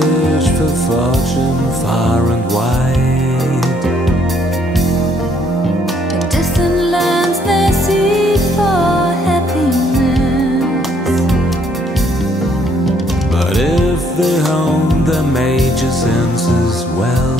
Search for fortune far and wide. In distant lands they seek for happiness. But if they hone their major senses well,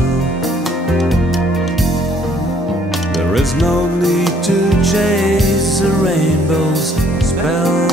there is no need to chase a rainbow's spell.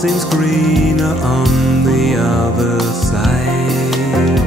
Seems greener on the other side.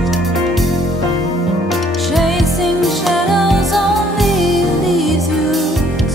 Chasing shadows only leaves you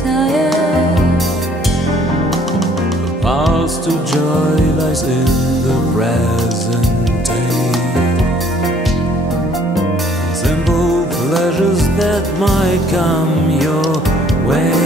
tired. The path to joy lies in the present day. Simple pleasures that might come your way.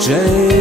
Don't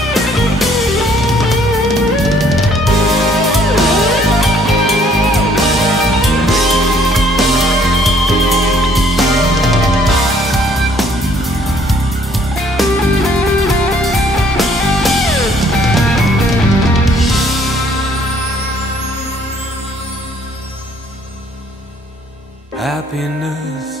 Happiness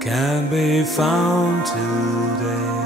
can be found today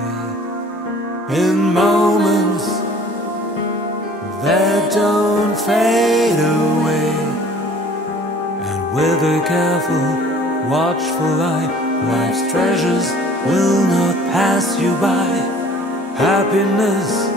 in moments that don't fade away. And with a careful, watchful eye, life's treasures will not pass you by. Happiness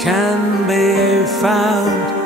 can be found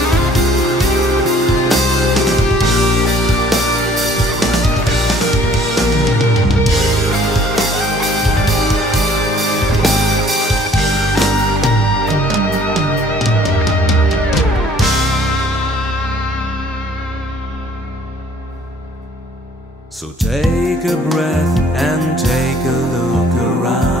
So take a breath and take a look around.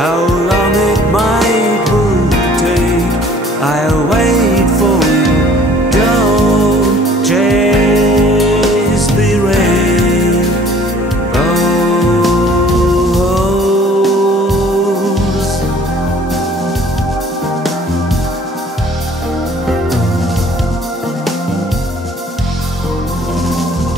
How